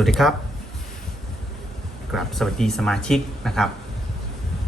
สวัสดีครับกราบสวัสดีสมาชิกนะครับ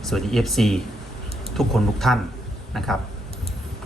สวัสดี FC ทุกคนทุกท่านนะครับ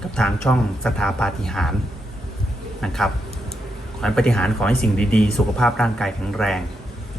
กับทางช่องสถาปาฏิหารนะครับ ขอให้ปฏิหารขอให้สิ่งดีๆ สุขภาพร่างกายแข็งแรง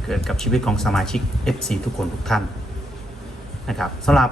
เกิดกับชีวิตของสมาชิก FC ทุกคนทุกท่านนะครับสำหรับ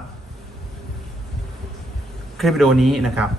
คลิปวิดีโอนี้นะครับ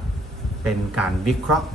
เป็นการวิเคราะห์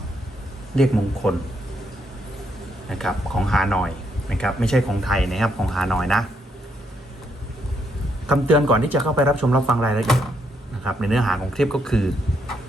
เรียกมงคลนะครับของฮานอย นะครับไม่ใช่ของไทยนะครับของฮานอยนะคำเตือนก่อนที่จะเข้าไปรับชมรับฟังรายละเอียดนะครับในเนื้อหาของคลิปก็คือ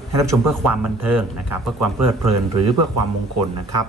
ให้รับชมเพื่อความบันเทิงนะครับ เพื่อความเพลิดเพลินหรือเพื่อความมงคลนะครับ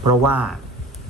เพราะว่า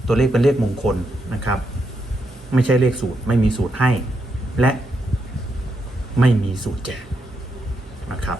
ตัวเลขเป็นเลขมงคลนะครับ ไม่ใช่เลขสูตรไม่มีสูตรให้ และไม่มีสูตรแจกนะครับ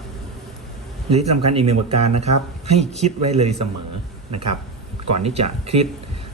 หรือที่สำคัญอีกหนึ่งประการนะครับ ให้คิดไว้เลยเสมอนะครับ ก่อนที่จะคิด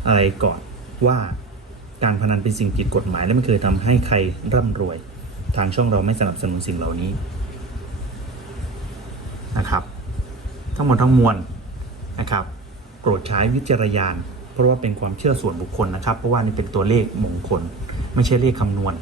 อะไรก่อนว่าการพนันเป็นสิ่งผิดกฎหมายและไม่เคยทำให้ใครร่ำรวย ทางช่องเราไม่สนับสนุนสิ่งเหล่านี้นะครับ ทั้งหมดทั้งมวลนะครับ โปรดใช้วิจารณญาณเพราะว่าเป็นความเชื่อส่วนบุคคลนะครับ เพราะว่านี่เป็นตัวเลขมงคล ไม่ใช่เลขคำนวณ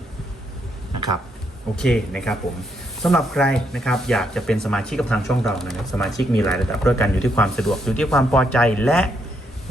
นะครับโอเคนะครับผมสำหรับใครนะครับอยากจะเป็นสมาชิกกับทางช่องเรานะครับสมาชิกมีหลายระดับด้วยกันอยู่ที่ความสะดวกอยู่ที่ความพอใจและ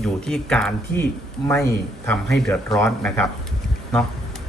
อยู่ที่การที่ไม่ทำให้เดือดร้อนนะครับเนาะ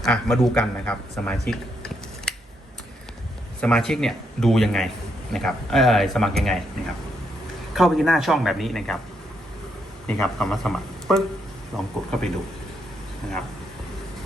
อะมาดูกันนะครับสมาชิก สมาชิกเนี่ยดูยังไงนะครับเออสมัครยังไงนะครับ เข้าไปที่หน้าช่องแบบนี้นะครับ นี่ครับคำว่าสมัครปึ๊บลองกดเข้าไปดูนะครับ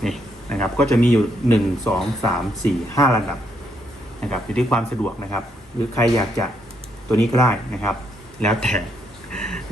นี่นะครับก็จะมีอยู่หนึ่งสองสามสี่ห้าระดับนะครับอยู่ที่ความสะดวกนะครับ หรือใครอยากจะตัวนี้ก็ได้นะครับ แล้วแต่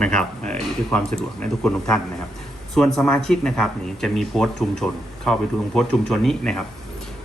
นะครับอยู่ที่ความสะดวกนะทุกคนทุกท่านนะครับ ส่วนสมาชิกนะครับนี่จะมีโพสต์ชุมชน เข้าไปดูตรงโพสต์ชุมชนนี้นะครับ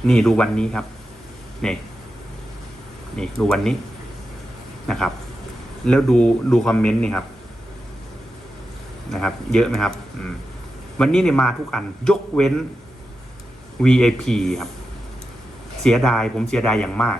นี่ดูวันนี้ครับนี่นี่ดูวันนี้นะครับ แล้วดูดูคอมเมนต์นี่ครับนะครับ เยอะไหมครับอืมวันนี้เนี่ยมาทุกอันยกเว้น VIP ครับ เสียดายผมเสียดายอย่างมาก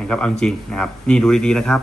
นะครับเอาจริงนะครับ นี่ดูดีๆนะครับ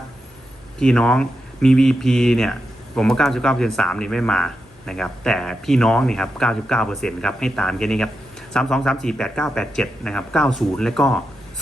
พี่น้องมี VP เนี่ย ผมว่า 99% 3 นี่ไม่มานะครับ แต่พี่น้องนี่ครับ 99%ครับให้ตามแค่นี้ครับ 3 2 3 4 8 9 8 7 นะครับ 90 แล้วก็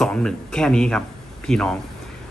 21 แค่นี้ครับ พี่น้อง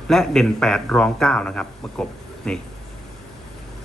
และเด่น 8 รอง 9 นะครับ ประกบ นี่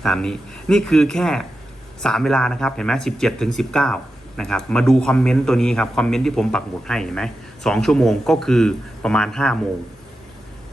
ตามนี้ นี่คือแค่ 3 เวลานะครับ เห็นไหม17ถึง19 นะครับ มาดูคอมเมนต์ตัวนี้ครับ คอมเมนต์ที่ผมปักหมุดให้เห็นไหมสองชั่วโมงก็คือประมาณ5โมง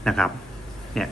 นะครับ เนี่ย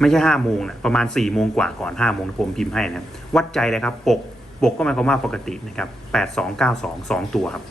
ไม่ใช่ห้าโมงนะประมาณสี่โมงกว่าก่อนห้าโมงผมพิมพ์ให้นะวัดใจเลยครับปกปกก็หมายความว่าปกตินะครับแปดสองเก้าสองสองตัวครับ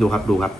ดูครับดูครับ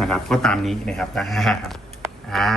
นะครับ ก็ตามนี้นะครับนะอ่า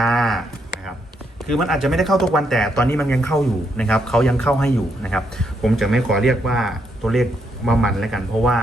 นะครับ คือมันอาจจะไม่ได้เข้าทุกวันแต่ตอนนี้มันยังเข้าอยู่นะครับเขายังเข้าให้อยู่นะครับ ผมจะไม่ขอเรียกว่าตัวเลขมามันแล้วกัน เพราะว่า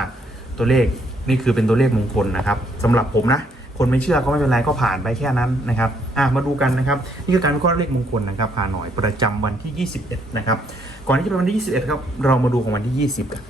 ตัวเลขนี่คือเป็นตัวเลขมงคลนะครับสำหรับผมนะ คนไม่เชื่อก็ไม่เป็นไรก็ผ่านไปแค่นั้นนะครับอะมาดูกันนะครับนี่คือการวิเคราะห์เลขมงคลนะครับผ่านหน่อยประจำวันที่ 21 นะครับ ก่อนที่จะเป็นวันที่ 21 ครับ เรามาดูของวันที่ 20 กัน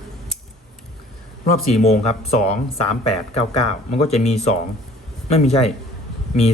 รอบ4โมงครับ2 3 8 9 9 มันก็จะมี 2 ไม่มีใช่ มี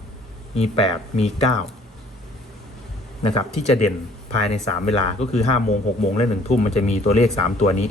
3 มี 8 มี 9 นะครับ ที่จะเด่นภายใน 3 เวลาก็คือ5โมง6โมงและ1ทุ่มมันจะมีตัวเลข 3 ตัวนี้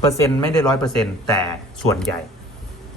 เปอร์เซ็นต์ไม่ได้ร้อยเปอร์เซ็นต์แต่ส่วนใหญ่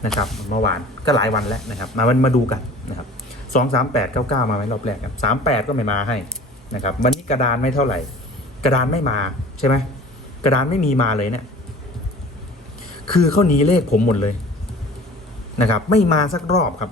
นะครับเมื่อวานก็หลายวันแล้วนะครับ มาวันมาดูกันนะครับสองสามแปดเก้าเก้ามาไหมรอบแรกครับสามแปดก็ไม่มาให้นะครับวันนี้กระดานไม่เท่าไหร่ กระดานไม่มาใช่ไหมกระดานไม่มีมาเลยเนี่ยคือเขาหนีเลขผมหมดเลยนะครับ ไม่มาสักรอบครับ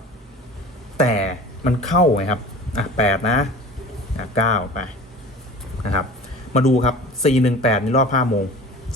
แต่มันเข้าไงครับอะแปดนะอะเก้าไปนะครับ มาดูครับสี่หนึ่งแปดในรอบห้าโมง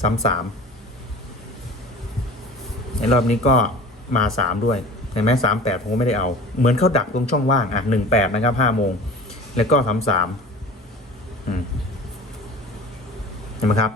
ซ้ำสามในรอบนี้ก็ มาสามด้วยเห็นไหมสามแปดผมก็ไม่ได้เอา เหมือนเขาดักตรงช่องว่างอะหนึ่งแปดนะครับห้าโมง แล้วก็สามสามเห็นไหมครับ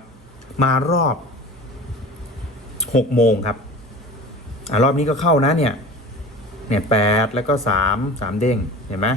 มารอบหกโมงครับอ่ารอบนี้ก็เข้านะเนี่ย เนี่ยแปดแล้วก็สามสามเด้งเห็นไหม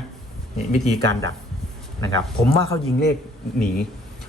นี่วิธีการดักนะครับ ผมว่าเขายิงเลขหนี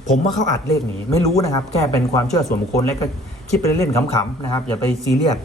ผมว่าเขาอัดเลขหนีไม่รู้นะครับแก้เป็นความเชื่อส่วนบุคคลและก็คิดไปเล่นๆขำๆนะครับ อย่าไปซีเรียส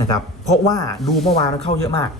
นะครับ เพราะว่าดูเมื่อวานเข้าเยอะมาก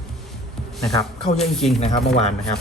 นะครับ เข้าเยอะจริงๆนะครับ เมื่อวานนะครับ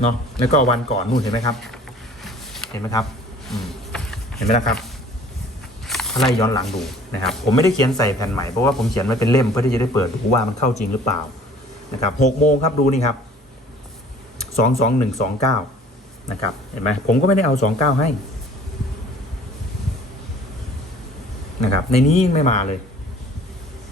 เนาะแล้วก็วันก่อนนู่นเห็นไหมครับ เห็นไหมครับเห็นไหมละครับไล่ย้อนหลังดูนะครับ ผมไม่ได้เขียนใส่แผ่นใหม่เพราะว่าผมเขียนไว้เป็นเล่มเพื่อที่จะได้เปิดดูว่ามันเข้าจริงหรือเปล่านะครับหกโมงครับดูนี่ครับสองสองหนึ่งสองเก้านะครับ เห็นไหมผมก็ไม่ได้เอาสองเก้าให้นะครับ ในนี้ไม่มาเลย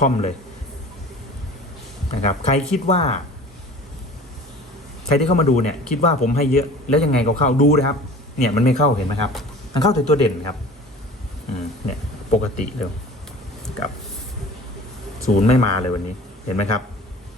คอมเลยนะครับ ใครคิดว่า ใครที่เข้ามาดูเนี่ย คิดว่าผมให้เยอะ แล้วยังไงก็เข้าดูนะครับ เนี่ยมันไม่เข้าเห็นไหมครับ มันเข้าแต่ตัวเด่นครับ อืมเนี่ย ปกติเลยกับศูนย์ไม่มาเลยวันนี้ เห็นไหมครับ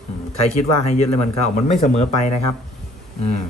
อืมใครคิดว่าให้เยอะแล้วมันเข้า มันไม่เสมอไปนะครับ อืม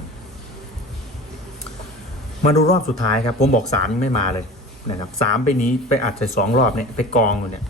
มาดูรอบสุดท้ายครับ ผมบอกสามไม่มาเลยนะครับสามไปนี้ไปอัดใส่สองรอบเนี่ย ไปกองอยู่เนี่ย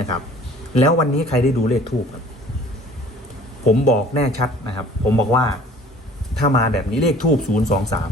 นะครับ แล้ววันนี้ใครได้ดูเลขทูบครับ ผมบอกแน่ชัดนะครับ ผมบอกว่าถ้ามาแบบนี้เลขทูบศูนย์สองสาม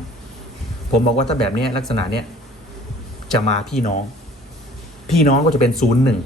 ผมบอกว่าถ้าแบบนี้ลักษณะเนี้ยจะมาพี่น้อง พี่น้องก็จะเป็นศูนย์หนึ่ง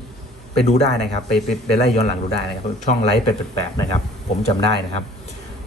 ไปดูได้นะครับ ไปไปไปไล่ย้อนหลังดูได้นะครับ ช่องไลฟ์เป็นแปลกๆนะครับ ผมจำได้นะครับ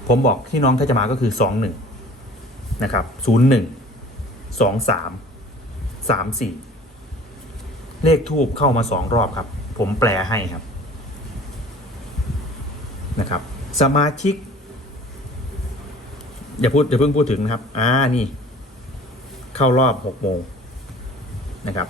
ผมบอกพี่น้องถ้าจะมาก็คือสองหนึ่งนะครับศูนย์หนึ่งสองสามสามสี่เลขทูบเข้ามาสองรอบครับ ผมแปลให้ครับนะครับ สมาชิก อย่าพูดอย่าเพิ่งพูดถึงนะครับ อ่านี่ เข้ารอบหกโมงนะครับ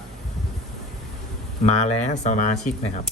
มาแล้วสมาชิกนะครับ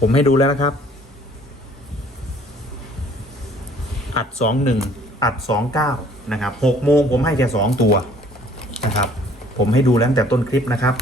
ผมให้ดูแล้วนะครับ อัดสองหนึ่งอัดสองเก้านะครับหกโมงผมให้แค่สองตัวนะครับ ผมให้ดูแล้วตั้งแต่ต้นคลิปนะครับ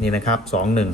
นี่นะครับสองหนึ่ง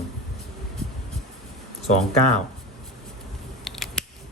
สองเก้า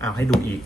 เอาให้ดูอีก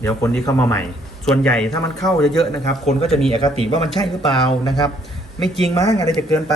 เดี๋ยวคนที่เข้ามาใหม่ ส่วนใหญ่ถ้ามันเข้าเยอะๆนะครับ คนก็จะมีอคติว่ามันใช่หรือเปล่านะครับ ไม่จริงมั้งอะไรจะเกินไป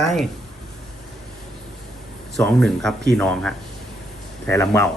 สองหนึ่งครับ พี่น้องฮะแต่ละเมา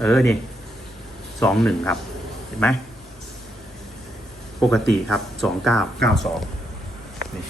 เออนี่สองหนึ่งครับ เห็นไหมปกติครับสองเก้าเก้าสองนี่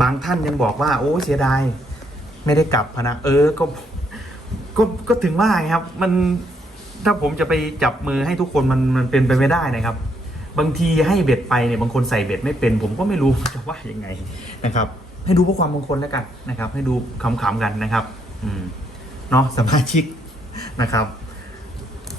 บางท่านยังบอกว่า โอ้เสียดาย ไม่ได้กลับพะนะ เออก็ ก็ก็ถึงว่าไงครับ มันถ้าผมจะไปจับมือให้ทุกคนมันมันเป็นไปไม่ได้นะครับ บางทีให้เบ็ดไปเนี่ยบางคนใส่เบ็ดไม่เป็น ผมก็ไม่รู้จะว่ายังไงนะครับ ให้ดูเพื่อความมงคลแล้วกันนะครับ ให้ดูขำๆกันนะครับ อืมเนาะสมาชิกนะครับ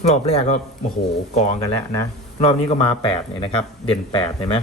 รอบแรกก็โอ้โหกองกันแล้วนะรอบนี้ก็มาแปดเนี่ยนะครับ เด่นแปดเห็นไหม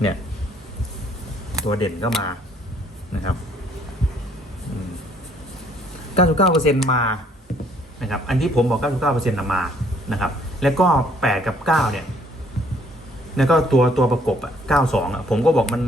เนี่ย ตัวเด่นก็มานะครับ เก้าสิบเก้าเปอร์เซ็นมานะครับอันที่ผมบอกเก้าสิบเก้าเปอร์เซ็นต์มานะครับ แล้วก็แปดกับเก้าเนี่ย แล้วก็ตัวตัวประกบอะเก้าสองอะผมก็บอกมัน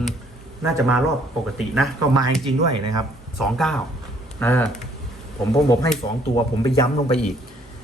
น่าจะมารอบปกตินะ ก็มาจริงด้วยนะครับสองเก้าเออผมผมบอกให้สองตัวผมไปย้ำลงไปอีก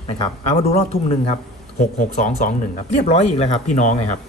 นะครับเอามาดูรอบทุ่มหนึ่งครับหกหกสองสองหนึ่งครับเรียบร้อยอีกแล้วครับ พี่น้องไงครับ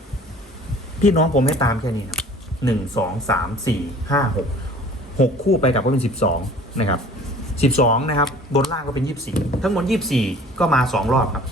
พี่น้องผมให้ตามแค่นี้ครับหนึ่งสองสามสี่ห้าหกหกคู่ไปกับก็เป็นสิบสองนะครับ สิบสองนะครับ บนล่างก็เป็นยี่สิบทั้งหมดยี่สิบก็มาสองรอบครับ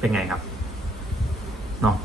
เป็นไงครับเนาะ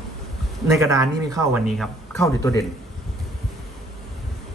ในกระดานนี่ไม่เข้าวันนี้ครับ เข้าในตัวเด่น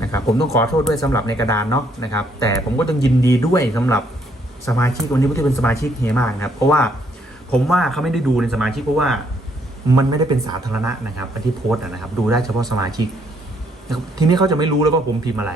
นะครับผมต้องขอโทษด้วยสำหรับในกระดานเนาะนะครับ แต่ผมก็ต้องยินดีด้วยสำหรับสมาชิกวันนี้ที่เป็นสมาชิกเฮมากนะครับ เพราะว่าผมว่าเขาไม่ได้ดูในสมาชิกเพราะว่ามันไม่ได้เป็นสาธารณะนะครับที่โพสต์อะนะครับ ดูได้เฉพาะสมาชิกนะครับทีนี้เขาจะไม่รู้แล้วว่าผมพิมพ์อะไร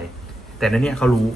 แต่ในเนี้ยเขารู้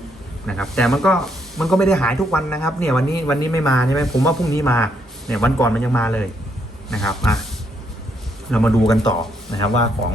นะครับ แต่มันก็มันก็ไม่ได้หายทุกวันนะครับ เนี่ยวันนี้วันนี้ไม่มาใช่ไหมผมว่าพรุ่งนี้มา เนี่ยวันก่อนมันยังมาเลยนะครับอะเรามาดูกันต่อนะครับว่าของ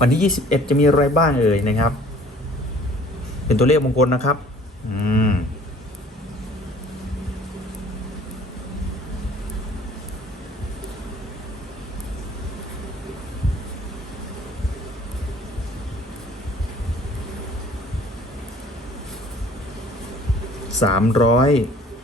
วันที่ 21 จะมีอะไรบ้างเอ่ยนะครับ เป็นตัวเลขมงคลนะครับ อืม สามร้อย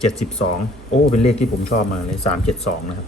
เจ็ดสิบสองโอ้ เป็นเลขที่ผมชอบมากเลยสามเจ็ดสองนะครับ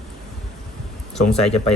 สงสัยจะไป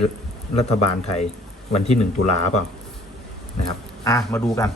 รัฐบาลไทยวันที่หนึ่งตุลาเปล่านะครับ อะ มาดูกัน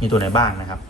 มีตัวไหนบ้างนะครับ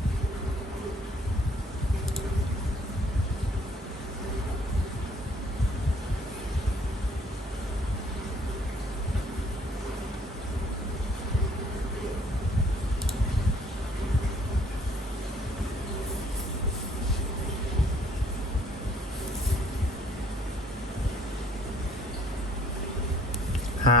ห้า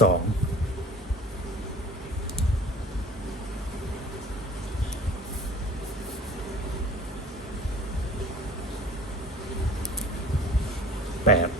สองแปด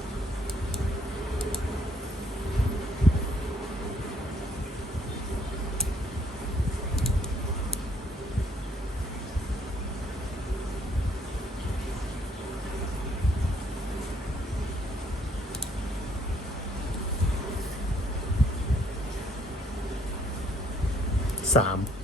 3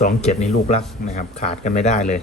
สองเจ็ดนี่ลูกลักนะครับ ขาดกันไม่ได้เลย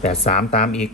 แต่สามตามอีก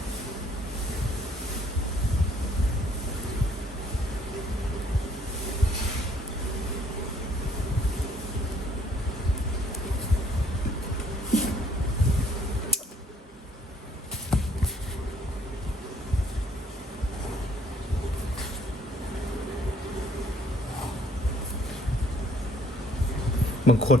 บางคน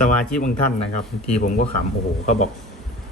สมาชิกบางท่านนะครับบางทีผมก็ขำโอ้โหเขาบอก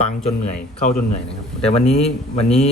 ปังจนเหนื่อยเข้าจนเหนื่อยนะครับ แต่วันนี้วันนี้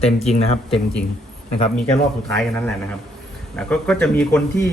เต็มจริงนะครับ เต็มจริงนะครับ มีแค่รอบสุดท้ายกันนั้นแหละนะครับแล้วก็ก็จะมีคนที่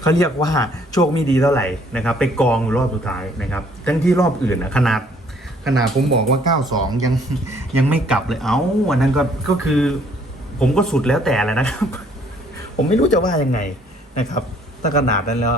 เขาเรียกว่าโชคไม่ดีเท่าไหร่นะครับ ไปกองอยู่รอบสุดท้ายนะครับทั้งที่รอบอื่นนะขนาดขนาดผมบอกว่า 92 ยังยังไม่กลับเลย เอ้าวันนั้นก็ก็คือ ผมก็สุดแล้วแต่แหละนะครับ ผมไม่รู้จะว่ายังไงนะครับ ถ้าขนาดนั้นแล้ว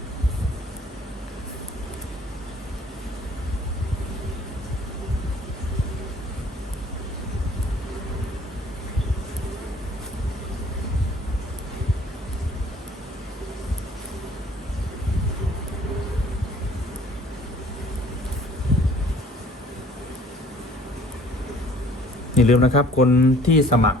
อย่าลืมนะครับ คนที่สมัคร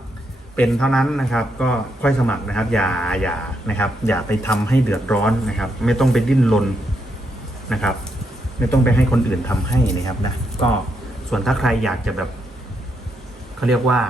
เป็นเท่านั้นนะครับ ก็ค่อยสมัครนะครับ อย่าอย่านะครับ อย่าไปทำให้เดือดร้อนนะครับ ไม่ต้องไปดิ้นรนนะครับ ไม่ต้องไปให้คนอื่นทำให้นะครับนะก็ส่วนถ้าใครอยากจะแบบเขาเรียกว่า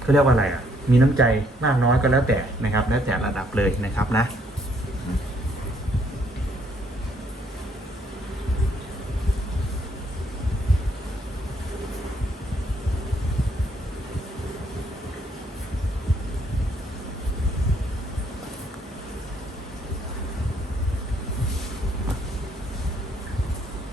เขาเรียกว่าอะไรอะมีน้ำใจมากน้อยก็แล้วแต่นะครับ แล้วแต่ระดับเลยนะครับนะ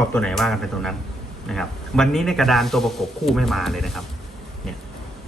อบตัวไหนว่ากันเป็นตัวนั้นนะครับ วันนี้ในกระดานตัวประกบคู่ไม่มาเลยนะครับ เนี่ย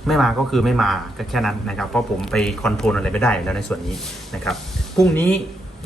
ไม่มาก็คือไม่มาก็แค่นั้นนะครับ เพราะผมไปคอนโทรลอะไรไม่ได้แล้วในส่วนนี้นะครับพรุ่งนี้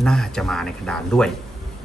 น่าจะมาในกระดานด้วย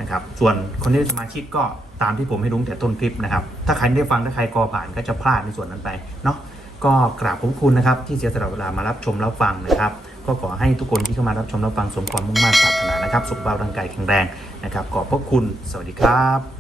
นะครับ ส่วนคนที่เป็นสมาชิกก็ตามที่ผมให้รู้แต่ต้นคลิปนะครับ ถ้าใครได้ฟังถ้าใครกอผ่านก็จะพลาดในส่วนนั้นไปเนาะก็กราบขอบคุณนะครับ ที่เสียสละเวลามารับชมรับฟังนะครับ ก็ขอให้ทุกคนที่เข้ามารับชมรับฟังสมความมุ่งมั่นปรารถนานะครับ สุขภาพร่างกายแข็งแรงนะครับขอบพระคุณ สวัสดีครับ